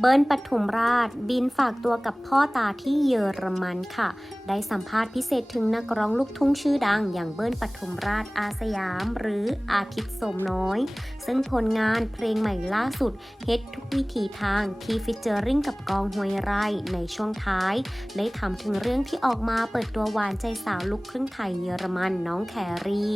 เบิร์นปทุมราช บินฝากตัวกับพ่อตาที่เยอรมันค่ะ ได้สัมภาษณ์พิเศษถึงนักร้องลูกทุ่งชื่อดัง อย่างเบิร์นปทุมราชอาสยาม หรืออาทิตย์สมน้อย ซึ่งผลงานเพลงใหม่ล่าสุดเฮ็ดทุกวิถีทางที่ฟิชเจอริงกับกองห้วยไร่ในช่วงท้าย ได้ทำถึงเรื่องที่ออกมาเปิดตัวหวานใจสาวลูกครึ่งไทยเยอรมันน้องแครี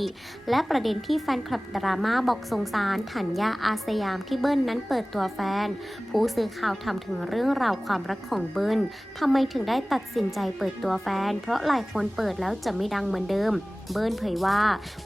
และประเด็นที่แฟนคลับดราม่าบอกสงสารถัญญาอาสยามที่เบิ้ลนั้นเปิดตัวแฟน ผู้สื่อข่าวทำถึงเรื่องราวความรักของเบิ้ลทำไมถึงได้ตัดสินใจเปิดตัวแฟน เพราะหลายคนเปิดแล้วจะไม่ดังเหมือนเดิมเบิ้ลเผยว่า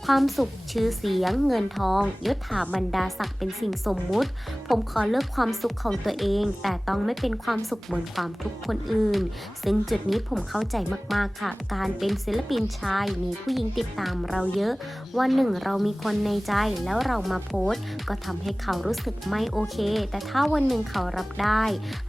ความสุขชื่อเสียง เงินทองยศถาบรรดาศักดิ์เป็นสิ่งสมมุติ ผมขอเลือกความสุขของตัวเอง แต่ต้องไม่เป็นความสุขเหมือนความทุกข์คนอื่น ซึ่งจุดนี้ผมเข้าใจมากๆค่ะ การเป็นศิลปินชายมีผู้หญิงติดตามเราเยอะ วันหนึ่งเรามีคนในใจแล้วเรามาโพสต์ ก็ทำให้เขารู้สึกไม่โอเค แต่ถ้าวันหนึ่งเขารับได้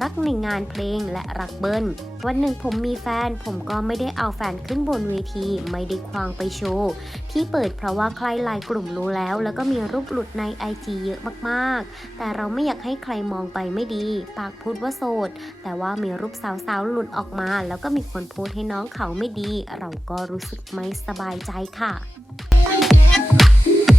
รักในงานเพลงและรักเบิ้ลวันหนึ่งผมมีแฟน ผมก็ไม่ได้เอาแฟนขึ้นบนเวที ไม่ได้ควางไปโชที่เปิดเพราะว่าใครหลายกลุ่มรู้แล้ว แล้วก็มีรูปหลุดในไอจีเยอะมากๆ แต่เราไม่อยากให้ใครมองไปไม่ดี ปากพูดว่าโสด แต่ว่ามีรูปสาวๆ หลุดออกมา แล้วก็มีคนพูดให้น้องเขาไม่ดี เราก็รู้สึกไม่สบายใจค่ะ